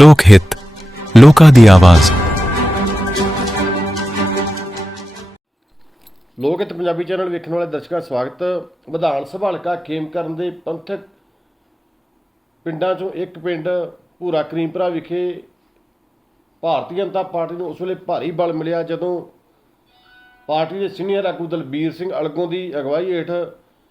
ਲੋਕ ਹਿੱਤ, ਲੋਕਾਂ ਦੀ ਆਵਾਜ਼। ਲੋਕ ਹਿੱਤ ਪੰਜਾਬੀ ਚੈਨਲ ਵੇਖਣ ਵਾਲੇ ਦਰਸ਼ਕਾਂ ਦਾ ਸਵਾਗਤ। ਵਿਧਾਨ ਸਭਾ ਹਲਕਾ ਖੇਮਕਰਨ ਦੇ ਪੰਥਕ ਪਿੰਡਾਂ ਚੋਂ ਇੱਕ ਪਿੰਡ ਭੂਰਾ ਕਰੀਮਪਰਾ ਵਿਖੇ ਭਾਰਤੀ ਜਨਤਾ ਪਾਰਟੀ ਨੂੰ ਉਸ ਵੇਲੇ ਭਾਰੀ ਬਲ ਮਿਲਿਆ ਜਦੋਂ ਪਾਰਟੀ ਦੇ ਸੀਨੀਅਰ ਆਗੂ ਦਲਬੀਰ ਸਿੰਘ ਅਲਗੋਂ ਦੀ ਅਗਵਾਈ ਹੇਠ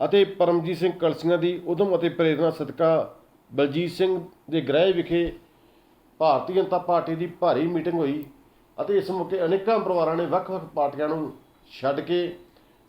ਅਤੇ ਪਰਮਜੀਤ ਸਿੰਘ ਕਲਸੀਆਂ ਦੀ ਉਦਮ ਅਤੇ ਪ੍ਰੇਰਣਾ ਸਦਕਾ ਬਲਜੀਤ ਸਿੰਘ ਦੇ ਗ੍ਰਹਿ ਵਿਖੇ ਭਾਰਤੀ ਜਨਤਾ ਪਾਰਟੀ ਦੀ ਭਾਰੀ ਮੀਟਿੰਗ ਹੋਈ ਅਤੇ ਇਸ ਮੌਕੇ ਅਨੇਕਾਂ ਪਰਿਵਾਰਾਂ ਨੇ ਵੱਖ-ਵੱਖ ਪਾਰਟੀਆਂ ਨੂੰ ਛੱਡ ਕੇ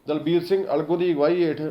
ਦਲਬੀਰ ਸਿੰਘ ਅਲਗੋ ਦੀ ਅਗਵਾਈ ਹੇਠ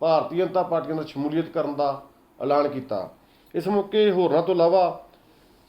ਭਾਰਤੀ ਜਨਤਾ ਪਾਰਟੀ ਨਾਲ ਸ਼ਮੂਲੀਅਤ ਕਰਨ ਦਾ ਐਲਾਨ ਕੀਤਾ। ਇਸ ਮੌਕੇ ਹੋਰਾਂ ਤੋਂ ਇਲਾਵਾ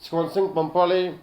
ਸੁਖਵੰਤ ਸਿੰਘ ਪੰਪ ਵਾਲੇ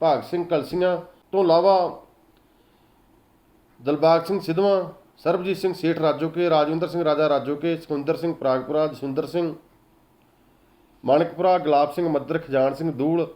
ਭਾਗ ਸਿੰਘ ਕਲਸੀਆਂ ਤੋਂ ਇਲਾਵਾ ਦਲਬਾਗ ਸਿੰਘ ਸਿੱਧਵਾਂ, ਸਰਬਜੀਤ ਸਿੰਘ ਸੇਠ ਰਾਜੋਕੇ, ਰਾਜਵਿੰਦਰ ਸਿੰਘ ਰਾਜਾ ਰਾਜੋਕੇ ਸੁਖਿੰਦਰ ਸਿੰਘ ਪ੍ਰਾਗਪੁਰਾ, ਜਸਵਿੰਦਰ ਸਿੰਘ ਮਾਨਕਪੁਰਾ ਗੁਲਾਬ ਸਿੰਘ, ਮੱਦਰ ਖਜਾਨ ਸਿੰਘ, ਦੂਲ,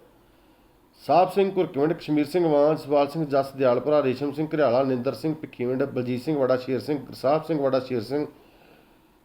ਸਾਹਿਬ ਸਿੰਘ ਕੁਰਕਵਿੰਡ ਕਸ਼ਮੀਰ ਸਿੰਘ ਵਾਂ ਸਵਾਲ ਸਿੰਘ, ਜਸ ਦਿਆਲਪੁਰਾ, ਰੇਸ਼ਮ ਸਿੰਘ, ਘਰਿਆਲਾ, ਨਿੰਦਰ ਸਿੰਘ, ਭਿੱਖੀਵਿੰਡ, ਬਲਜੀਤ ਸਿੰਘ ਵੜਾ ਸ਼ੇਰ ਸਿੰਘ, ਗੁਰਸਾਹਿਬ ਸਿੰਘ ਵੜਾ ਸ਼ੇਰ ਸਿੰਘ,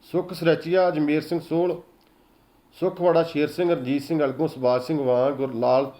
ਸੁਖ ਸਰਚੀਆ, ਅਜਮੇਰ ਸਿੰਘ, ਸੋਲ, ਸੁਖ ਵੜਾ ਸ਼ੇਰ ਸਿੰਘ ਰਜੀਤ ਸਿੰਘ, ਅਲਗੋਂ ਸੁਭਾਸ਼ ਸਿੰਘ ਵਾਂ ਗੁਰਲਾਲ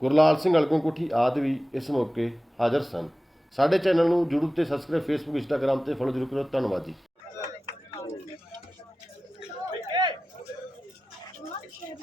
ਗੁਰਲਾਲ ਸਿੰਘ, ਅਲਗੋਂ ਕੋਠੀ ਆਦਿ ਵੀ ਇਸ ਮੌਕੇ ਹਾਜ਼ਰ ਸਨ। ਸਾਡੇ ਚੈਨਲ ਨੂੰ YouTube ਤੇ ਸਬਸਕ੍ਰਾਈਬ ਫੇਸਬੁੱਕ Instagram ਤੇ ਫੋਲੋ ਜ਼ਰੂਰ ਕਰੋ ਧੰਨਵਾਦ ਜੀ।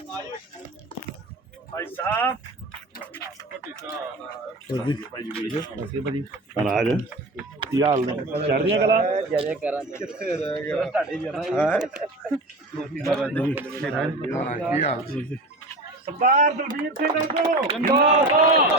ਭਾਈ ਸਾਹਿਬ। ਮਹਾਰਾਜ ਕੀ ਹਾਲ ਨੇ? ਚੜ੍ਹਦੀਆਂ ਕਲਾ? ਸਰਦਾਰ ਦਲਬੀਰ ਸਿੰਘ ਅਲਕੋ ਜਿੰਦਾਬਾਦ।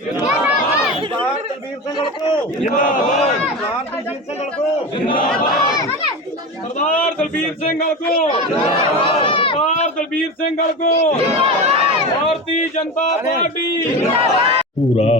ਸਰਦਾਰ ਦਲਬੀਰ ਸਿੰਘ ਅਲਕੋ ਜਿੰਦਾਬਾਦ। ਸਰਦਾਰ ਦਲਬੀਰ ਸਿੰਘ ਅਲਕੋ ਸਰਦਾਰ ਦਲਬੀਰ ਸਿੰਘ ਅਲਗੋ ਸਰਦਾਰ ਦਲਬੀਰ ਸਿੰਘ ਅਲਗੋ ਭਾਰਤੀ ਜਨਤਾ ਪਾਰਟੀ। ਪੂਰਾ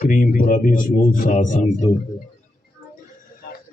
ਕਰੀਮਪੁਰਾ ਦੀ ਸਮੂਹ ਸਾਧ ਸੰਗਤ।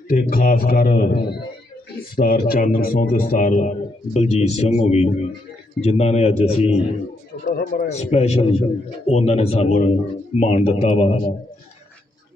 ਤੇ ਖਾਸ ਕਰ ਸਤਾਰ ਚਾਨਣ ਸਿੰਘ ਤੇ ਸਤਾਰ ਬਲਜੀਤ ਸਿੰਘ ਹੋ ਗਈ ਜਿਨ੍ਹਾਂ ਨੇ ਅੱਜ ਅਸੀਂ ਸਪੈਸ਼ਲ ਉਹਨਾਂ ਨੇ ਸਾਨੂੰ ਮਾਣ ਦਿੱਤਾ ਵਾ।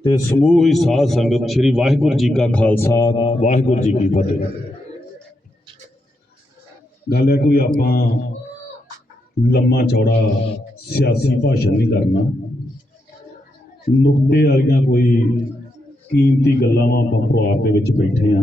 ਤੇ ਸਮੂਹ ਹੀ ਸਾਧ ਸੰਗਤ ਸ੍ਰੀ ਵਾਹਿਗੁਰੂ ਜੀ ਕਾ ਖਾਲਸਾ, ਵਾਹਿਗੁਰੂ ਜੀ ਕੀ ਫਤਿਹ। ਗੱਲ ਹੈ ਕੋਈ ਆਪਾਂ ਲੰਮਾ ਚੌੜਾ ਸਿਆਸੀ ਭਾਸ਼ਣ ਨਹੀਂ ਕਰਨਾ। ਨੁਕਤੇ ਵਾਲੀਆਂ ਕੋਈ ਕੀਮਤੀ ਗੱਲਾਂ ਵਾਂ ਆਪਾਂ ਪਰਿਵਾਰ ਦੇ ਵਿੱਚ ਬੈਠੇ ਆ।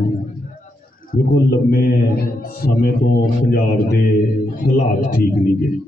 ਵੇਖੋ ਲੰਮੇ ਸਮੇਂ ਤੋਂ ਪੰਜਾਬ ਦੇ ਹਾਲਾਤ ਠੀਕ ਨਹੀਂ ਗਏ।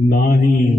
ਨਾ ਹੀ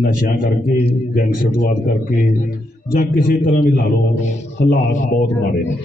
ਨਸ਼ਿਆਂ ਕਰਕੇ, ਗੈਂਗਸਟਰਵਾਦ ਕਰਕੇ ਜਾਂ ਕਿਸੇ ਤਰ੍ਹਾਂ ਵੀ ਲਾ ਲਓ, ਹਾਲਾਤ ਬਹੁਤ ਮਾੜੇ ਨੇ।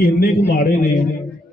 ਇੰਨੇ ਕੁ ਮਾੜੇ ਨੇ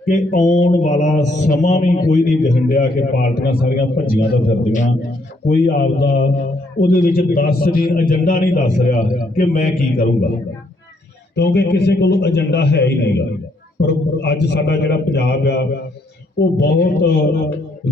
ਕਿ ਆਉਣ ਵਾਲਾ ਸਮਾਂ ਵੀ ਕੋਈ ਨਹੀਂ ਦਿਖਣ ਕਿ ਪਾਰਟੀਆਂ ਸਾਰੀਆਂ ਭੱਜੀਆਂ ਤਾਂ ਫਿਰਦੀਆਂ। ਕੋਈ ਆਪਦਾ ਉਹਦੇ ਵਿੱਚ ਦੱਸ ਨਹੀਂ ਏਜੰਡਾ ਨਹੀਂ ਦੱਸ ਰਿਹਾ ਕਿ ਮੈਂ ਕੀ ਕਰੂੰਗਾ। ਕਿਉਂਕਿ ਕਿਸੇ ਕੋਲ ਏਜੰਡਾ ਹੈ ਹੀ ਨਹੀਂਗਾ ਪਰ ਅੱਜ ਸਾਡਾ ਜਿਹੜਾ ਪੰਜਾਬ ਆ, ਉਹ ਬਹੁਤ,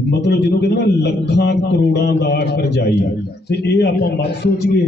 ਮਤਲਬ ਜਿਹਨੂੰ ਕਹਿੰਦੇ ਨਾ ਲੱਖਾਂ ਕਰੋੜਾਂ ਦਾ ਕਰਜ਼ਾਈ ਆ। ਤੇ ਇਹ ਆਪਾਂ ਮਤ ਸੋਚੀਏ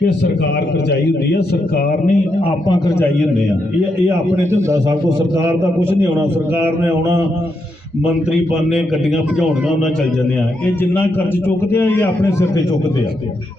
ਕਿ ਸਰਕਾਰ ਕਰਜ਼ਾਈ ਹੁੰਦੀ ਆ, ਸਰਕਾਰ ਨਹੀਂ, ਆਪਾਂ ਕਰਜ਼ਾਈ ਹੁੰਦੇ ਆ। ਇਹ ਇਹ ਆਪਣੇ ਤੇ ਹੁੰਦਾ ਸਭ ਕੁਛ, ਸਰਕਾਰ ਦਾ ਕੁਝ ਨਹੀਂ ਆਉਣਾ ਸਰਕਾਰ ਨੇ ਆਉਣਾ, ਮੰਤਰੀ ਬਣਨੇ, ਗੱਡੀਆਂ ਭਜਾਉਣੀਆਂ, ਉਹਨਾਂ ਚੱਲ ਜਾਂਦੇ ਆ। ਇਹ ਜਿੰਨਾ ਕਰਜ਼ ਚੁੱਕਦੇ ਆ, ਇਹ ਆਪਣੇ ਸਿਰ ਤੇ ਚੁੱਕਦੇ ਆ।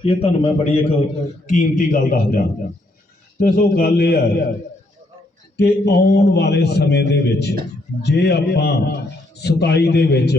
ਇਹ ਤੁਹਾਨੂੰ ਮੈਂ ਬੜੀ ਇੱਕ ਕੀਮਤੀ ਗੱਲ ਦੱਸ ਦਿਆਂ। ਤੇ ਸੋ ਗੱਲ ਇਹ ਹੈ ਕਿ ਆਉਣ ਵਾਲੇ ਸਮੇਂ ਦੇ ਵਿੱਚ, ਜੇ ਆਪਾਂ 27 ਦੇ ਵਿੱਚ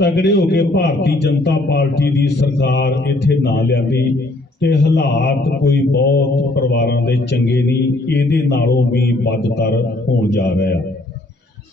ਤਗੜੇ ਹੋ ਕੇ ਭਾਰਤੀ ਜਨਤਾ ਪਾਰਟੀ ਦੀ ਸਰਕਾਰ ਇੱਥੇ ਨਾ ਲਿਆਂਦੀ ਤੇ ਹਾਲਾਤ ਕੋਈ ਬਹੁਤ ਪਰਿਵਾਰਾਂ ਦੇ ਚੰਗੇ ਨਹੀਂ, ਇਹਦੇ ਨਾਲੋਂ ਵੀ ਬਦਤਰ ਹੋਣ ਜਾ ਰਿਹਾ।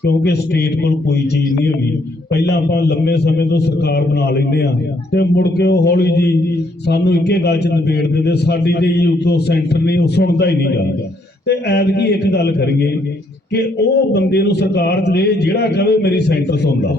ਕਿਉਂਕਿ ਸਟੇਟ ਕੋਲ ਕੋਈ ਚੀਜ਼ ਨਹੀਂ ਹੁੰਦੀ ਪਹਿਲਾਂ ਆਪਾਂ ਲੰਮੇ ਸਮੇਂ ਤੋਂ ਸਰਕਾਰ ਬਣਾ ਲੈਂਦੇ ਆ ਤੇ ਮੁੜ ਕੇ ਉਹ ਹੌਲੀ ਜੀ ਸਾਨੂੰ ਇੱਕੇ ਗੱਲ 'ਚ ਨਿਬੇੜ ਦਿੰਦੇ, ਸਾਡੀ ਤੇ ਜੀ ਉਤੋਂ ਸੈਂਟਰ ਨਹੀਂ, ਉਹ ਸੁਣਦਾ ਹੀ ਨਹੀਂ ਗਾ। ਤੇ ਐਤਕੀ ਇੱਕ ਗੱਲ ਕਰੀਏ ਕਿ ਉਹ ਬੰਦੇ ਨੂੰ ਸਰਕਾਰ 'ਚ ਲੈ ਜਿਹੜਾ ਕਹੇ ਮੇਰੀ ਸੈਂਟਰ ਸੁਣਦਾ।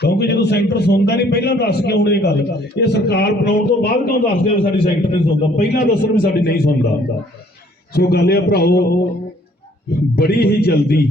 ਕਿਉਂਕਿ ਜਦੋਂ ਸੈਂਟਰ ਸੁਣਦਾ ਨਹੀਂ, ਪਹਿਲਾਂ ਦੱਸ ਕੇ ਆਉਣੇ ਇਹ ਗੱਲ। ਇਹ ਸਰਕਾਰ ਬਣਾਉਣ ਤੋਂ ਬਾਅਦ ਕਿਉਂ ਦੱਸਦੇ ਵੀ ਸਾਡੀ ਸੈਂਟਰ ਨਹੀਂ ਸੁਣਦਾ? ਪਹਿਲਾਂ ਦੱਸਣ ਵੀ ਸਾਡੀ ਨਹੀਂ ਸੁਣਦਾ। ਸੋ ਗੱਲ ਇਹ ਆ ਭਰਾਓ ਬੜੀ ਹੀ ਜਲਦੀ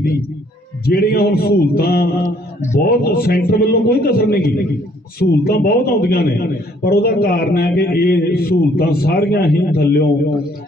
ਜਿਹੜੀਆਂ ਹੁਣ ਸਹੂਲਤਾਂ ਬਹੁਤ ਸੈਂਟਰ ਵੱਲੋਂ ਕੋਈ ਕਸਰ ਨਹੀਂ ਕੀਤੀ। ਸਹੂਲਤਾਂ ਬਹੁਤ ਆਉਂਦੀਆਂ ਨੇ, ਪਰ ਉਹਦਾ ਕਾਰਨ ਹੈ ਕਿ ਇਹ ਸਹੂਲਤਾਂ ਸਾਰੀਆਂ ਹੀ ਥੱਲਿਓਂ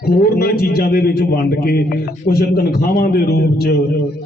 ਹੋਰਨਾਂ ਚੀਜ਼ਾਂ ਦੇ ਵਿੱਚ ਵੰਡ ਕੇ ਕੁਝ ਤਨਖਾਹਾਂ ਦੇ ਰੂਪ 'ਚ,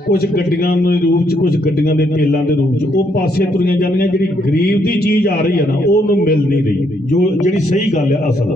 ਕੁਝ ਗੱਡੀਆਂ ਦੇ ਰੂਪ 'ਚ, ਕੁਝ ਗੱਡੀਆਂ ਦੇ ਤੇਲਾਂ ਦੇ ਰੂਪ 'ਚ, ਉਹ ਪਾਸੇ ਤੁਰੀਆਂ ਜਾਂਦੀਆਂ। ਜਿਹੜੀ ਗਰੀਬ ਦੀ ਚੀਜ਼ ਆ ਰਹੀ ਹੈ ਨਾ, ਉਹਨੂੰ ਮਿਲ ਨਹੀਂ ਰਹੀ। ਜੋ, ਜਿਹੜੀ ਸਹੀ ਗੱਲ ਹੈ ਅਸਲ।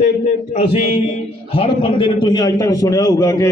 ਤੇ ਅਸੀਂ ਹਰ ਬੰਦੇ ਨੇ ਤੁਸੀਂ ਅੱਜ ਤੱਕ ਸੁਣਿਆ ਹੋਊਗਾ ਕਿ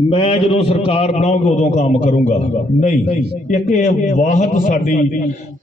ਮੈਂ ਜਦੋਂ ਸਰਕਾਰ ਬਣਾਉਂਗਾ ਉਦੋਂ ਕੰਮ ਕਰੂੰਗਾ। ਨਹੀਂ, ਇੱਕ ਇਹ ਵਾਹਤ ਸਾਡੀ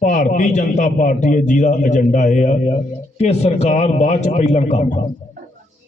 ਭਾਰਤੀ ਜਨਤਾ ਪਾਰਟੀ ਹੈ, ਜਿਹਦਾ ਏਜੰਡਾ ਇਹ ਆ ਕਿ ਸਰਕਾਰ ਬਾਅਦ ਚ ਪਹਿਲਾਂ ਕੰਮ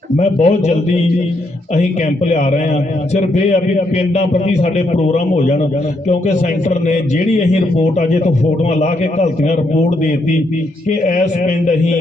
ਮੈਂ ਬਹੁਤ ਜਲਦੀ ਅਸੀਂ ਕੈਂਪ ਲਿਆ ਰਹੇ ਹਾਂ। ਸਿਰਫ ਇਹ ਆ ਵੀ ਪਿੰਡਾਂ ਪ੍ਰਤੀ ਸਾਡੇ ਪ੍ਰੋਗਰਾਮ ਹੋ ਜਾਣ, ਕਿਉਂਕਿ ਸੈਂਟਰ ਨੇ ਜਿਹੜੀ ਅਸੀਂ ਰਿਪੋਰਟ ਅਜੇ ਤੋਂ ਫੋਟੋਆਂ ਲਾ ਕੇ ਘਲਤੀਆਂ ਰਿਪੋਰਟ ਦੇਤੀ ਕਿ ਇਸ ਪਿੰਡ ਅਸੀਂ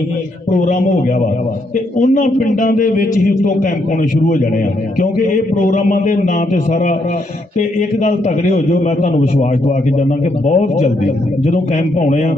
ਪ੍ਰੋਗਰਾਮ ਹੋ ਗਿਆ ਵਾ। ਤੇ ਉਹਨਾਂ ਪਿੰਡਾਂ ਦੇ ਵਿੱਚ ਹੀ ਉਤੋਂ ਕੈਂਪ ਹੋਣੇ ਸ਼ੁਰੂ ਹੋ ਜਾਣੇ ਆ, ਕਿਉਂਕਿ ਇਹ ਪ੍ਰੋਗਰਾਮਾਂ ਦੇ ਨਾਂ ਤੇ ਸਾਰਾ ਤੇ ਇੱਕ ਗੱਲ ਤਗੜੇ ਹੋ ਜਾਓ, ਮੈਂ ਤੁਹਾਨੂੰ ਵਿਸ਼ਵਾਸ ਦਵਾ ਕੇ ਜਾਣਾ ਕਿ ਬਹੁਤ ਜਲਦੀ ਜਦੋਂ ਕੈਂਪ ਆਉਣੇ ਆ,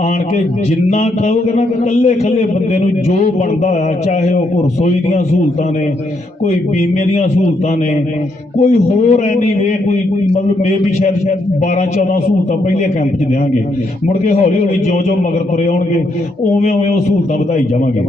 ਆਣ ਕੇ ਜਿੰਨਾ ਕਹੋਗੇ ਨਾ ਇਕੱਲੇ ਇਕੱਲੇ ਬੰਦੇ ਨੂੰ ਜੋ ਬਣਦਾ ਹੋਇਆ, ਚਾਹੇ ਉਹ ਕੋਈ ਰਸੋਈ ਦੀਆਂ ਸਹੂਲਤਾਂ ਨੇ, ਕੋਈ ਬੀਮੇ ਦੀਆਂ ਸਹੂਲਤਾਂ ਨੇ, ਕੋਈ ਹੋਰ ਐਨੀ ਵੇ, ਕੋਈ ਕੋਈ ਮਤਲਬ ਮੇ ਵੀ ਸ਼ਾਇਦ ਸ਼ਾਇਦ 12 14 ਸਹੂਲਤਾਂ ਪਹਿਲੇ ਕੈਂਪ 'ਚ ਦੇਵਾਂਗੇ ਮੁੜ ਕੇ ਹੌਲੀ ਹੌਲੀ ਜਿਉਂ ਜਿਉਂ ਮਗਰ ਤੁਰੇ ਆਉਣਗੇ, ਉਵੇਂ ਉਵੇਂ ਉਹ ਸਹੂਲਤਾਂ ਵਧਾਈ ਜਾਵਾਂਗੇ।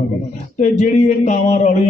ਤੇ ਜਿਹੜੀ ਇਹ ਕਾਵਾਂ ਰੌਲੀ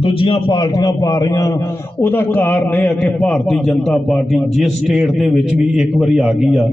ਦੂਜੀਆਂ ਪਾਰਟੀਆਂ ਪਾ ਰਹੀਆਂ, ਉਹਦਾ ਕਾਰਨ ਇਹ ਹੈ ਕਿ ਭਾਰਤੀ ਜਨਤਾ ਪਾਰਟੀ ਜਿਸ ਸਟੇਟ ਦੇ ਵਿੱਚ ਵੀ ਇੱਕ ਵਾਰੀ ਆ ਗਈ ਆ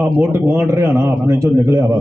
ਆ ਮੁੱਢ ਗੁਆਂਢ ਹਰਿਆਣਾ ਆਪਣੇ ਚੋਂ ਨਿਕਲਿਆ ਵਾ।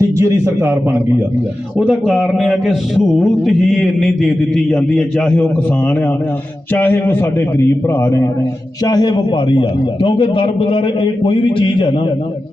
ਤੀਜੇ ਦੀ ਸਰਕਾਰ ਬਣ ਗਈ ਆ। ਉਹਦਾ ਕਾਰਨ ਇਹ ਆ ਕਿ ਸਹੂਲਤ ਹੀ ਇੰਨੀ ਦੇ ਦਿੱਤੀ ਜਾਂਦੀ ਹੈ, ਚਾਹੇ ਉਹ ਕਿਸਾਨ ਆ, ਚਾਹੇ ਉਹ ਸਾਡੇ ਗਰੀਬ ਭਰਾ ਨੇ, ਚਾਹੇ ਵਪਾਰੀ ਆ। ਕਿਉਂਕਿ ਦਰ ਬਦਰ ਇਹ ਕੋਈ ਵੀ ਚੀਜ਼ ਹੈ ਨਾ,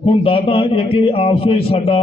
ਹੁੰਦਾ ਤਾਂ ਇੱਕ ਇਹ ਆਪਸ ਵਿੱਚ ਸਾਡਾ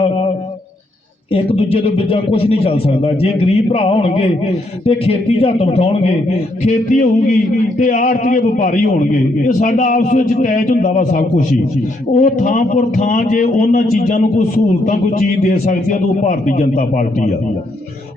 ਇੱਕ ਦੂਜੇ ਤੋਂ ਬਿਜਾ ਕੁਝ ਨਹੀਂ ਚੱਲ ਸਕਦਾ। ਜੇ ਗਰੀਬ ਭਰਾ ਹੋਣਗੇ ਤੇ ਖੇਤੀ 'ਚ ਹੱਥ ਬਿਠਾਉਣਗੇ, ਖੇਤੀ ਹੋਊਗੀ ਤੇ ਆੜਤੀਏ ਵਪਾਰੀ ਹੋਣਗੇ। ਇਹ ਸਾਡਾ ਆਪਸ ਵਿੱਚ ਤੈਅ ਹੁੰਦਾ ਵਾ ਸਭ ਕੁਝ ਹੀ। ਉਹ ਥਾਂ ਪਰ ਥਾਂ ਜੇ ਉਹਨਾਂ ਚੀਜ਼ਾਂ ਨੂੰ ਕੋਈ ਸਹੂਲਤਾਂ, ਕੋਈ ਚੀਜ਼ ਦੇ ਸਕਦੀ ਆ ਤਾਂ ਉਹ ਭਾਰਤੀ ਜਨਤਾ ਪਾਰਟੀ ਆ।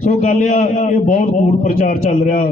ਸੋ ਗੱਲ ਆ, ਇਹ ਬਹੁਤ ਕੂੜ ਪ੍ਰਚਾਰ ਚੱਲ ਰਿਹਾ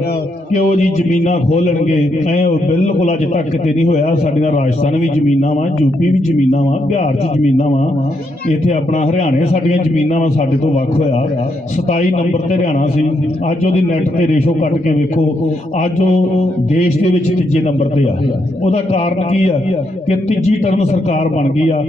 ਕਿ ਉਹ ਜੀ ਜ਼ਮੀਨਾਂ ਖੋਲਣਗੇ। ਐ ਉਹ ਬਿਲਕੁਲ ਅਜੇ ਤੱਕ ਕਿਤੇ ਨਹੀਂ ਹੋਇਆ। ਸਾਡੀਆਂ ਰਾਜਸਥਾਨ ਵੀ ਜ਼ਮੀਨਾਂ ਵਾ ਯੂਪੀ ਵੀ ਜ਼ਮੀਨਾਂ ਵਾ, ਬਿਹਾਰ 'ਚ ਜ਼ਮੀਨਾਂ ਵਾ। ਇੱਥੇ ਆਪਣਾ ਹਰਿਆਣੇ ਸਾਡੀਆਂ ਜ਼ਮੀਨਾਂ ਵਾ, ਸਾਡੇ ਤੋਂ ਵੱਖ ਹੋਇਆ। 27 ਨੰਬਰ ਤੇ ਹਰਿਆਣਾ ਸੀ। ਅੱਜ ਉਹਦੀ ਨੈਟ ਤੇ ਰੇਸ਼ੋ ਕੱਟ ਕੇ ਵੇਖੋ। ਅੱਜ ਉਹ ਦੇਸ਼ ਦੇ ਵਿੱਚ ਤੀਜੇ ਨੰਬਰ ਤੇ ਆ। ਉਹਦਾ ਕਾਰਨ ਕੀ ਆ? ਕਿ ਤੀਜੀ ਟਰਮ ਸਰਕਾਰ ਬਣ ਗਈ ਆ।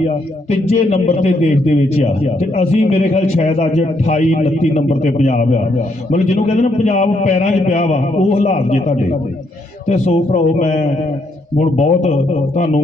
ਤੀਜੇ ਨੰਬਰ ਤੇ ਦੇਸ਼ ਦੇ ਵਿੱਚ ਆ। ਤੇ ਅਸੀਂ ਮੇਰੇ ਖਿਆਲ ਸ਼ਾਇਦ ਅੱਜ 28 29 ਨੰਬਰ ਤੇ ਪੰਜਾਬ ਪੰਜਾਬ ਆ ਮਤਲਬ ਜਿਹਨੂੰ ਕਹਿੰਦੇ ਨਾ ਪੰਜਾਬ ਪੈਰਾਂ 'ਚ ਪਿਆ ਵਾ, ਉਹ ਹਾਲਾਤ ਜੇ ਤੁਹਾਡੇ। ਤੇ ਸੋ ਭਰਾਓ ਮੈਂ ਹੁਣ ਬਹੁਤ ਤੁਹਾਨੂੰ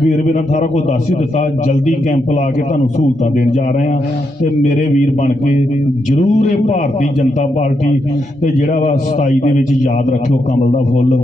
ਵੀਰ ਵੀਰਾਂ ਸਾਰਾ ਕੁਝ ਦੱਸ ਹੀ ਦਿੱਤਾ। ਜਲਦੀ ਕੈਂਪ ਲਾ ਕੇ ਤੁਹਾਨੂੰ ਸਹੂਲਤਾਂ ਦੇਣ ਜਾ ਰਹੇ ਆ ਤੇ ਮੇਰੇ ਵੀਰ ਬਣ ਕੇ ਜਰੂਰ ਇਹ ਭਾਰਤੀ ਜਨਤਾ ਪਾਰਟੀ ਤੇ ਜਿਹੜਾ ਵਾ 27 ਦੇ ਵਿੱਚ ਯਾਦ ਰੱਖਿਓ, ਕਮਲ ਦਾ ਫੁੱਲ।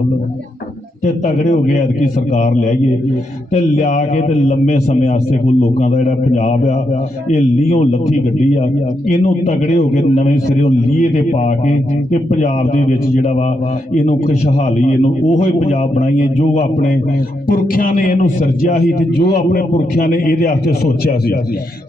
ਤੇ ਤਗੜੇ ਹੋ ਗਏ ਐਤਕੀ ਸਰਕਾਰ ਲੈ ਗਏ ਤੇ ਲਿਆ ਕੇ ਤੇ ਲੰਮੇ ਸਮੇਂ ਵਾਸਤੇ ਕੋਈ ਲੋਕਾਂ ਦਾ ਜਿਹੜਾ ਪੰਜਾਬ ਆ, ਇਹ ਲੀਓ ਲੱਥੀ ਗੱਡੀ ਆ, ਇਹਨੂੰ ਤਗੜੇ ਹੋ ਕੇ ਨਵੇਂ ਸਿਰਿਓਂ ਲੀਏ ਤੇ ਪਾ ਕੇ ਕਿ ਪੰਜਾਬ ਦੇ ਵਿੱਚ ਜਿਹੜਾ ਵਾ, ਇਹਨੂੰ ਖੁਸ਼ਹਾਲੀ, ਇਹਨੂੰ ਉਹੋ ਹੀ ਪੰਜਾਬ ਬਣਾਈਏ ਜੋ ਆਪਣੇ ਪੁਰਖਿਆਂ ਨੇ ਇਹਨੂੰ ਸਿਰਜਿਆ ਸੀ ਤੇ ਜੋ ਆਪਣੇ ਪੁਰਖਿਆਂ ਨੇ ਇਹਦੇ ਵਾਸਤੇ ਸੋਚਿਆ ਸੀ।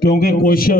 ਕਿਉਂਕਿ ਕੁਝ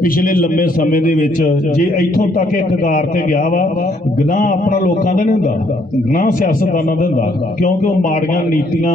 ਪਿਛਲੇ ਲੰਮੇ ਸਮੇਂ ਦੇ ਵਿੱਚ ਜੇ ਇੱਥੋਂ ਤੱਕ ਇਹ ਕਗਾਰ ਤੇ ਗਿਆ ਵਾ, ਗੁਨਾਹ ਆਪਣਾ ਲੋਕਾਂ ਦਾ ਨਹੀਂ ਹੁੰਦਾ, ਗੁਨਾਹ ਸਿਆਸਤਦਾਨਾਂ ਦਾ ਹੁੰਦਾ। ਕਿਉਂਕਿ ਉਹ ਮਾੜੀਆਂ ਨੀਤੀਆਂ,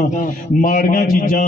ਮਾੜੀਆਂ ਚੀਜ਼ਾਂ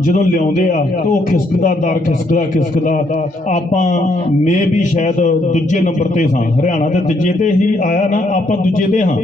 ਜਦੋਂ ਲਿਆਉਂਦੇ ਆ ਤਾਂ ਉਹ ਖਿਸਕਦਾ ਦਰ ਖਿਸਕਦਾ ਖਿਸਕਦਾ। ਆਪਾਂ ਮੇ ਵੀ ਸ਼ਾਇਦ ਦੂਜੇ ਨੰਬਰ ਤੇ ਸਾਂ, ਹਰਿਆਣਾ ਦੇ ਦੂਜੇ ਤੇ ਹੀ ਆਇਆ ਨਾ, ਆਪਾਂ ਦੂਜੇ ਤੇ ਹਾਂ।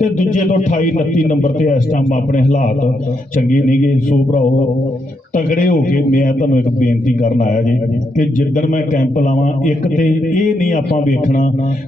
ਤੇ ਦੂਜੇ ਤੋਂ 28 29 ਨੰਬਰ ਤੇ ਇਸ ਟਾਈਮ ਆਪਣੇ ਹਾਲਾਤ। ਚੰਗੇ ਨਹੀਂਗੇ ਸੋ ਭਰਾਓ ਤਗੜੇ ਹੋ ਕੇ ਮੈਂ ਤੁਹਾਨੂੰ ਇੱਕ ਬੇਨਤੀ ਕਰਨ ਆਇਆ ਜੀ ਕਿ ਜਿੱਦਣ ਮੈਂ ਕੈਂਪ ਲਾਵਾਂ, ਇੱਕ ਤੇ ਇਹ ਨਹੀਂ ਆਪਾਂ ਵੇਖਣਾ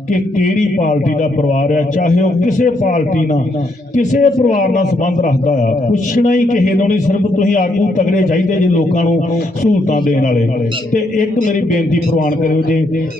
ਕਿ ਕਿਹੜੀ ਪਾਰਟੀ ਦਾ ਪਰਿਵਾਰ ਆ, ਚਾਹੇ ਉਹ ਕਿਸੇ ਪਾਰਟੀ ਨਾਲ, ਕਿਸੇ ਪਰਿਵਾਰ ਨਾਲ ਸੰਬੰਧ ਰੱਖਦਾ ਆ, ਪੁੱਛਣਾ ਹੀ ਕਿਸੇ ਨੂੰ ਨਹੀਂ, ਸਿਰਫ ਤੁਸੀਂ ਆਗੂ ਤਗੜੇ ਚਾਹੀਦੇ ਜੇ ਲੋਕਾਂ ਨੂੰ ਸਹੂਲਤਾਂ ਦੇਣ ਵਾਲੇ। ਤੇ ਇੱਕ ਮੇਰੀ ਬੇਨਤੀ ਪ੍ਰਵਾਨ ਕਰਿਓ ਜੇ,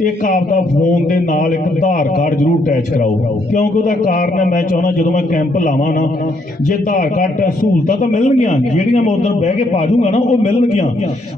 ਇੱਕ ਆਪਦਾ ਫੋਨ ਦੇ ਨਾਲ ਇੱਕ ਆਧਾਰ ਕਾਰਡ ਜ਼ਰੂਰ ਅਟੈਚ ਕਰਾਓ। ਕਿਉਂਕਿ ਉਹਦਾ ਕਾਰਨ ਹੈ ਮੈਂ ਚਾਹੁੰਦਾ ਜਦੋਂ ਮੈਂ ਕੈਂਪ ਲਾਵਾਂ ਨਾ, ਜੇ ਆਧਾਰ ਕਾਰਡ ਸਹੂਲਤਾਂ ਤਾਂ ਮਿਲਣਗੀਆਂ, ਜਿਹੜੀਆਂ ਮੈਂ ਉਧਰ ਬਹਿ ਕੇ ਪਾ ਦੂੰਗਾ ਨਾ ਉਹ ਮਿਲਣਗੀਆਂ।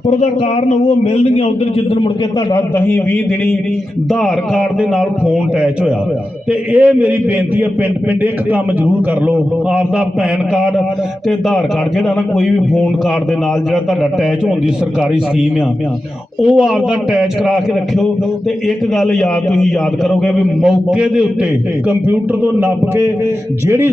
ਪਰ ਉਹਦਾ ਕਾਰਨ ਉਹ ਮਿਲਣਗੀਆਂ ਉਧਰ ਜਿੱਦਣ ਮੁੜ ਕੇ ਤੁਹਾਡਾ ਦਹੀਂ 20 ਦਿਨੀ ਆਧਾਰ ਕਾਰਡ ਦੇ ਨਾਲ ਫੋਨ ਅਟੈਚ ਹੋਇਆ। ਤੇ ਇਹ ਮੇਰੀ ਬੇਨਤੀ ਹੈ, ਪਿੰਡ ਪਿੰਡ ਇੱਕ ਕੰਮ ਜ਼ਰੂਰ ਕਰ ਲਓ। ਆਪਦਾ ਪੈਨ ਕਾਰਡ ਤੇ ਆਧਾਰ ਕਾਰਡ ਜਿਹੜਾ ਨਾ ਕੋਈ ਵੀ ਫੋਨ ਕਾਰਡ ਦੇ ਨਾਲ ਜਿਹੜਾ ਤੁਹਾਡਾ ਅਟੈਚ ਹੋਣ ਦੀ ਸਰਕਾਰੀ ਸਕੀਮ ਆ, ਉਹ ਆਪਦਾ ਅਟੈਚ ਕਰਾ ਕੇ ਰੱਖਿਓ। ਤੇ ਇੱਕ ਗੱਲ ਯਾਦ ਤੁਸੀਂ ਯਾਦ ਕਰੋਗੇ ਵੀ ਮੌਕੇ ਦੇ ਉੱਤੇ ਕੰਪਿਊਟਰ ਤੋਂ ਨੱਪ ਕੇ ਜਿਹੜੀ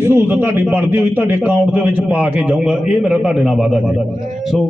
ਸਹੂਲਤ ਤੁਹਾਡੀ ਬਣਦੀ ਹੋਈ ਤੁਹਾਡੇ ਅਕਾਊਂਟ ਦੇ ਵਿੱਚ ਪਾ ਕੇ ਜਾਊਂਗਾ। ਇਹ ਮੇਰਾ ਤੁਹਾਡੇ ਨਾਲ ਵਾਅਦਾ ਜੀ। ਸੋ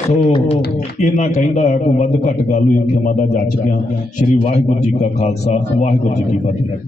ਸੋ ਇਹਨਾਂ ਕਹਿੰਦਾ ਹੈ ਕੋਈ ਵੱਧ ਘੱਟ ਗੱਲ ਹੋਈ ਖਿਮਾ ਦਾ ਜੱਜ ਗਿਆ ਸ੍ਰੀ ਵਾਹਿਗੁਰੂ ਜੀ ਕਾ ਖਾਲਸਾ ਵਾਹਿਗੁਰੂ ਜੀ ਕੀ ਫਤਿਹ।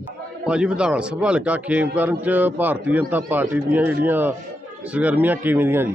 ਭਾਜੀ ਵਿਧਾਨ ਸਭਾ ਹਲਕਾ ਖੇਮਕਰਨ ਚ ਭਾਰਤੀ ਜਨਤਾ ਪਾਰਟੀ ਦੀਆਂ ਜਿਹੜੀਆਂ ਸਰਗਰਮੀਆਂ ਕਿਵੇਂ ਦੀਆਂ ਜੀ?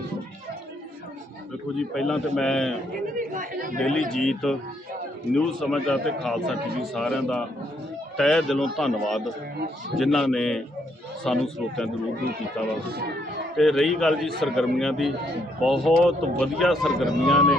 ਦੇਖੋ ਜੀ ਪਹਿਲਾਂ ਤੇ ਮੈਂ ਡੇਲੀ ਜੀਤ ਨਿਊਜ਼ ਸਮਾਚਾਰ ਤੇ ਖਾਲਸਾ ਟੀਵੀ ਸਾਰਿਆਂ ਦਾ ਤਹਿ ਦਿਲੋਂ ਧੰਨਵਾਦ ਜਿਨ੍ਹਾਂ ਨੇ ਸਾਨੂੰ ਸਰੋਤਿਆਂ ਦੇ ਰੂਬਰੂ ਕੀਤਾ ਵਾ। ਤੇ ਰਹੀ ਗੱਲ ਜੀ ਸਰਗਰਮੀਆਂ ਦੀ, ਬਹੁਤ ਵਧੀਆ ਸਰਗਰਮੀਆਂ ਨੇ।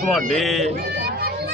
ਤੁਹਾਡੇ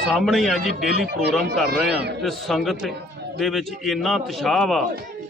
ਸਾਹਮਣੇ ਆ ਜੀ ਡੇਲੀ ਪ੍ਰੋਗਰਾਮ ਕਰ ਰਹੇ ਆ ਤੇ ਸੰਗਤ ਦੇ ਵਿੱਚ ਇੰਨਾ ਉਤਸ਼ਾਹ ਵਾ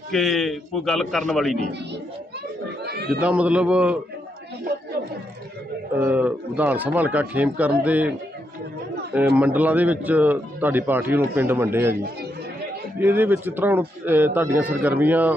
ਕਿ ਕੋਈ ਗੱਲ ਕਰਨ ਵਾਲੀ ਨਹੀਂ ਜਿੱਦਾਂ ਮਤਲਬ ਵਿਧਾਨ ਸਭਾ ਹਲਕਾ ਖੇਮ ਕਰਨ ਦੇ ਮੰਡਲਾਂ ਦੇ ਵਿੱਚ ਤੁਹਾਡੀ ਪਾਰਟੀ ਨੂੰ ਪਿੰਡ ਵੰਡੇ ਆ ਜੀ। ਇਹਦੇ ਵਿੱਚ ਤਰ੍ਹਾਂ ਹੁਣ ਅ, ਤੁਹਾਡੀਆਂ ਸਰਗਰਮੀਆਂ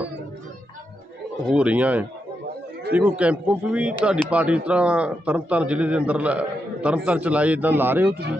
ਹੋ ਰਹੀਆਂ ਹੈ ਇਹ ਕੋਈ ਕੈਂਪ ਕੁੰਪ ਵੀ ਤੁਹਾਡੀ ਪਾਰਟੀ ਇਸ ਤਰ੍ਹਾਂ ਤਰਨਤਾਰਨ ਜ਼ਿਲ੍ਹੇ ਦੇ ਅੰਦਰ ਲਾ- ਤਰਨਤਾਰਨ ਚ ਲਾਏ ਇਦਾਂ ਲਾ ਰਹੇ ਹੋ ਤੁਸੀਂ?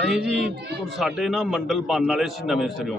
ਅਸੀਂ ਜੀ ਹੁਣ ਸਾਡੇ ਨਾ ਮੰਡਲ ਬਣਨ ਵਾਲੇ ਸੀ ਨਵੇਂ ਸਿਰਿਓਂ।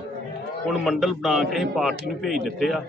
ਹੁਣ ਮੰਡਲ ਬਣਾ ਕੇ ਅਸੀਂ ਪਾਰਟੀ ਨੂੰ ਭੇਜ ਦਿੱਤੇ ਆ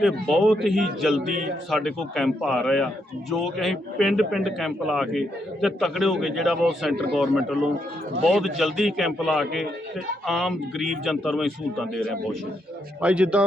ਤੇ ਬਹੁਤ ਹੀ ਜਲਦੀ ਸਾਡੇ ਕੋਲ ਕੈਂਪ ਆ ਰਹੇ ਆ, ਜੋ ਕਿ ਅਸੀਂ ਪਿੰਡ ਪਿੰਡ ਕੈਂਪ ਲਾ ਕੇ ਤੇ ਤਕੜੇ ਹੋ ਕੇ ਜਿਹੜਾ ਵਾ ਉਹ ਸੈਂਟਰ ਗਵਰਨਮੈਂਟ ਵੱਲੋਂ ਬਹੁਤ ਜਲਦੀ ਕੈਂਪ ਲਾ ਕੇ ਤੇ ਆਮ ਗਰੀਬ ਜਨਤਾ ਨੂੰ ਅਸੀਂ ਸਹੂਲਤਾਂ ਦੇ ਰਹੇ ਹਾਂ ਬਹੁਤ ਛੇਤੀ। ਭਾਈ, ਜਿੱਦਾਂ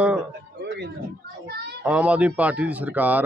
ਆਮ ਆਦਮੀ ਪਾਰਟੀ ਦੀ ਸਰਕਾਰ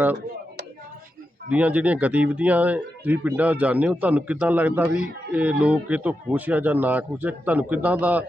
ਦੀਆਂ ਜਿਹੜੀਆਂ ਗਤੀਵਿਧੀਆਂ ਤੁਸੀਂ ਪਿੰਡਾਂ ਜਾਂਦੇ ਹੋ, ਤੁਹਾਨੂੰ ਕਿੱਦਾਂ ਲੱਗਦਾ ਵੀ ਇਹ ਲੋਕ ਇਹ ਤੋਂ ਖੁਸ਼ ਆ ਜਾਂ ਨਾ ਖੁਸ਼ ਆ? ਤੁਹਾਨੂੰ ਕਿੱਦਾਂ ਦਾ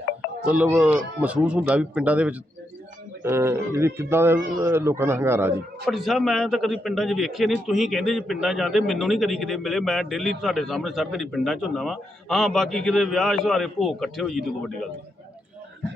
ਮਤਲਬ ਮਹਿਸੂਸ ਹੁੰਦਾ ਵੀ ਪਿੰਡਾਂ ਦੇ ਵਿੱਚ ਜਿਹੜੀ ਕਿੱਦਾਂ ਦਾ ਲੋਕਾਂ ਦਾ ਹੰਗਾਰਾ ਜੀ। ਭੱਟੀ ਸਾਹਿਬ ਮੈਂ ਤਾਂ ਕਦੀ ਪਿੰਡਾਂ 'ਚ ਵੇਖੇ ਨਹੀਂ। ਤੁਸੀਂ ਕਹਿੰਦੇ ਜੀ ਪਿੰਡਾਂ ਜਾਂਦੇ ਮੈਨੂੰ ਨਹੀਂ ਕਦੀ ਕਿਤੇ ਮਿਲੇ। ਮੈਂ ਡੇਲੀ ਤੁਹਾਡੇ ਸਾਹਮਣੇ ਸਰ ਤੇਰੀ ਪਿੰਡਾਂ 'ਚ ਹੁੰਦਾ ਵਾਂ। ਹਾਂ ਬਾਕੀ ਕਿਤੇ ਵਿਆਹ ਸ਼ੁਹਾਰੇ ਭੋਗ ਇਕੱਠੇ ਹੋ ਜੀ ਕੋਈ ਵੱਡੀ ਗੱਲ ਨਹੀਂ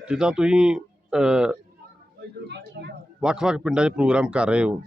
ਜਿੱਦਾਂ ਤੁਸੀਂ ਵੱਖ-ਵੱਖ ਪਿੰਡਾਂ 'ਚ ਪ੍ਰੋਗਰਾਮ ਕਰ ਰਹੇ ਹੋ।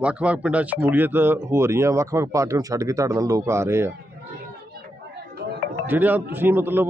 ਵੱਖ-ਵੱਖ ਪਿੰਡਾਂ 'ਚ ਸ਼ਮੂਲੀਅਤ ਹੋ ਰਹੀਆਂ। ਵੱਖ-ਵੱਖ ਪਾਰਟੀਆਂ ਨੂੰ ਛੱਡ ਕੇ ਤੁਹਾਡੇ ਨਾਲ ਲੋਕ ਆ ਰਹੇ ਆ। ਜਿਹੜਿਆਂ ਤੁਸੀਂ ਮਤਲਬ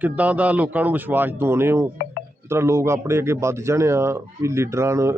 ਕਿੱਦਾਂ ਦਾ ਲੋਕਾਂ ਨੂੰ ਵਿਸ਼ਵਾਸ ਦਿਵਾਉਂਦੇ ਹੋ ਇਸ ਤਰ੍ਹਾਂ ਲੋਕ ਆਪਣੇ ਅੱਗੇ ਵੱਧ ਜਾਣੇ ਆ ਵੀ ਲੀਡਰਾਂ ਨੂੰ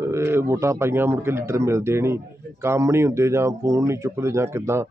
ਵੋਟਾਂ ਪਾਈਆਂ ਮੁੜ ਕੇ ਲੀਡਰ ਮਿਲਦੇ ਨਹੀਂ, ਕੰਮ ਨਹੀਂ ਹੁੰਦੇ ਜਾਂ ਫੋਨ ਨਹੀਂ ਚੁੱਕਦੇ ਜਾਂ ਕਿੱਦਾਂ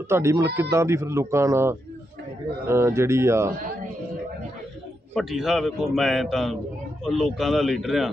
ਤੁਹਾਡੀ ਮਤਲਬ ਕਿੱਦਾਂ ਦੀ ਫਿਰ ਲੋਕਾਂ ਨਾਲ ਜਿਹੜੀ ਆ? ਭੱਟੀ ਸਾਹਿਬ ਵੇਖੋ ਮੈਂ ਤਾਂ ਲੋਕਾਂ ਦਾ ਲੀਡਰ ਆ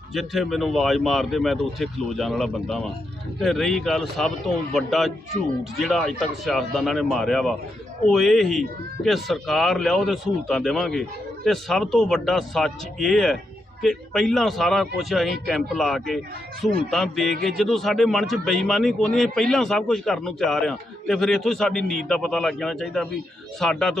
ਜਿੱਥੇ ਮੈਨੂੰ ਆਵਾਜ਼ ਮਾਰਦੇ ਮੈਂ ਤਾਂ ਉੱਥੇ ਖਲੋ ਜਾਣ ਵਾਲਾ ਬੰਦਾ ਵਾਂ। ਤੇ ਰਹੀ ਗੱਲ ਸਭ ਤੋਂ ਵੱਡਾ ਝੂਠ ਜਿਹੜਾ ਅੱਜ ਤੱਕ ਸਿਆਸਤਦਾਨਾਂ ਨੇ ਮਾਰਿਆ ਵਾ, ਉਹ ਇਹ ਹੀ ਕਿ ਸਰਕਾਰ ਲਿਆਓ ਤੇ ਸਹੂਲਤਾਂ ਦੇਵਾਂਗੇ। ਤੇ ਸਭ ਤੋਂ ਵੱਡਾ ਸੱਚ ਇਹ ਹੈ ਕਿ ਪਹਿਲਾਂ ਸਾਰਾ ਕੁਝ ਅਸੀਂ ਕੈਂਪ ਲਾ ਕੇ ਸਹੂਲਤਾਂ ਦੇ ਕੇ ਜਦੋਂ ਸਾਡੇ ਮਨ 'ਚ ਬੇਈਮਾਨੀ ਕੋਈ ਨਹੀਂ ਪਹਿਲਾਂ ਸਭ ਕੁਝ ਕਰਨ ਨੂੰ ਤਿਆਰ ਆ ਤੇ ਫਿਰ ਇੱਥੋਂ ਹੀ ਸਾਡੀ ਨੀਤ ਦਾ ਪਤਾ ਲੱਗ ਜਾਣਾ ਚਾਹੀਦਾ ਵੀ ਸਾਡਾ ਤੇ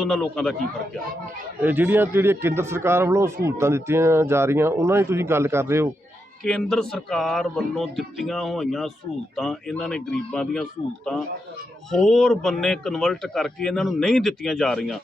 ਉਹਨਾਂ ਲੋਕਾਂ ਦਾ ਕੀ ਫ਼ਰਕ ਆ। ਇਹ ਜਿਹੜੀਆਂ ਜਿਹੜੀਆਂ ਕੇਂਦਰ ਸਰਕਾਰ ਵੱਲੋਂ ਸਹੂਲਤਾਂ ਦਿੱਤੀਆਂ ਜਾ ਰਹੀਆਂ, ਉਹਨਾਂ ਦੀ ਤੁਸੀਂ ਗੱਲ ਕਰ ਰਹੇ ਹੋ। ਕੇਂਦਰ ਸਰਕਾਰ ਵੱਲੋਂ ਦਿੱਤੀਆਂ ਹੋਈਆਂ ਸਹੂਲਤਾਂ, ਇਹਨਾਂ ਨੇ ਗਰੀਬਾਂ ਦੀਆਂ ਸਹੂਲਤਾਂ ਹੋਰ ਬੰਨੇ ਕਨਵਰਟ ਕਰਕੇ ਇਹਨਾਂ ਨੂੰ ਨਹੀਂ ਦਿੱਤੀਆਂ ਜਾ ਰਹੀਆਂ।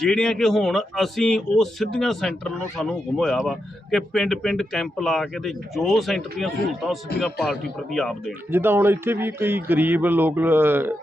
ਜਿਹੜੀਆਂ ਕਿ ਹੁਣ ਅਸੀਂ ਉਹ ਸਿੱਧੀਆਂ ਸੈਂਟਰ ਨੂੰ ਸਾਨੂੰ ਹੁਕਮ ਹੋਇਆ ਵਾ ਕਿ ਪਿੰਡ ਪਿੰਡ ਕੈਂਪ ਲਾ ਕੇ ਤੇ ਜੋ ਸੈਂਟਰ ਦੀਆਂ ਸਹੂਲਤਾਂ ਉਹ ਸਿੱਧੀਆਂ ਪਾਰਟੀ ਪ੍ਰਤੀ ਆਪ ਦੇਣ। ਜਿੱਦਾਂ ਹੁਣ ਇੱਥੇ ਵੀ ਕਈ ਗਰੀਬ ਲੋਕ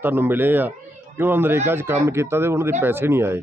ਤੁਹਾਨੂੰ ਮਿਲੇ ਆ ਕਿ ਉਹ ਨਰੇਗਾ 'ਚ ਕੰਮ ਕੀਤਾ ਤੇ ਉਹਨਾਂ ਦੇ ਪੈਸੇ ਨਹੀਂ ਆਏ।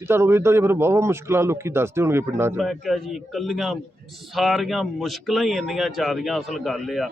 ਤੇ ਤੁਹਾਨੂੰ ਇਦਾਂ ਦੀ ਫਿਰ ਬਹੁਤ ਮੁਸ਼ਕਲਾਂ ਲੋਕੀ ਦੱਸਦੇ ਹੋਣਗੇ ਪਿੰਡਾਂ 'ਚ। ਮੈਂ ਕਿਹਾ ਜੀ ਇਕੱਲੀਆਂ ਸਾਰੀਆਂ ਮੁਸ਼ਕਲਾਂ ਹੀ ਇੰਨੀਆਂ ਜ਼ਿਆਦੀਆਂ ਅਸਲ ਗੱਲ ਇਹ ਆ।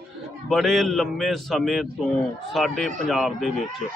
ਬੜੇ ਲੰਮੇ ਸਮੇਂ ਤੋਂ ਸਾਡੇ ਪੰਜਾਬ ਦੇ ਵਿੱਚ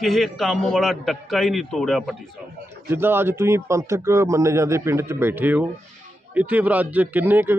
ਕਿਸੇ ਕੰਮ ਵਾਲਾ ਡੱਕਾ ਹੀ ਨਹੀਂ ਤੋੜਿਆ ਪੱਟੀ ਸਾਹਿਬ। ਜਿੱਦਾਂ ਅੱਜ ਤੁਸੀਂ ਪੰਥਕ ਮੰਨੇ ਜਾਂਦੇ ਪਿੰਡ 'ਚ ਬੈਠੇ ਹੋ ਇੱਥੇ ਫਿਰ ਅੱਜ ਕਿੰਨੇ ਕੁ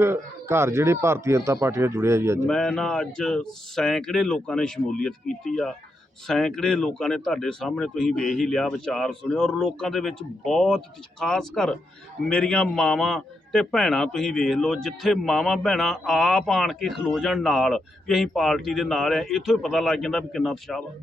ਘਰ ਜਿਹੜੇ ਭਾਰਤੀ ਜਨਤਾ ਪਾਰਟੀ ਨਾਲ ਜੁੜੇ ਆ ਜੀ ਅੱਜ? ਮੈਂ ਨਾ ਅੱਜ ਸੈਂਕੜੇ ਲੋਕਾਂ ਨੇ ਸ਼ਮੂਲੀਅਤ ਕੀਤੀ ਆ। ਸੈਂਕੜੇ ਲੋਕਾਂ ਨੇ ਤੁਹਾਡੇ ਸਾਹਮਣੇ ਤੁਸੀਂ ਵੇਖ ਹੀ ਲਿਆ, ਵਿਚਾਰ ਸੁਣਿਆ ਔਰ ਲੋਕਾਂ ਦੇ ਵਿੱਚ ਬਹੁਤ ਖਾਸ ਕਰ ਮੇਰੀਆਂ ਮਾਵਾਂ ਤੇ ਭੈਣਾਂ ਤੁਸੀਂ ਵੇਖ ਲਓ, ਜਿੱਥੇ ਮਾਵਾਂ ਭੈਣਾਂ ਆਪ ਆਣ ਕੇ ਖਲੋ ਜਾਣ ਨਾਲ ਵੀ ਅਸੀਂ ਪਾਰਟੀ ਦੇ ਨਾਲ ਆ, ਇੱਥੋਂ ਹੀ ਪਤਾ ਲੱਗ ਜਾਂਦਾ ਵੀ ਕਿੰਨਾ ਉਤਸ਼ਾਹ ਵਾ।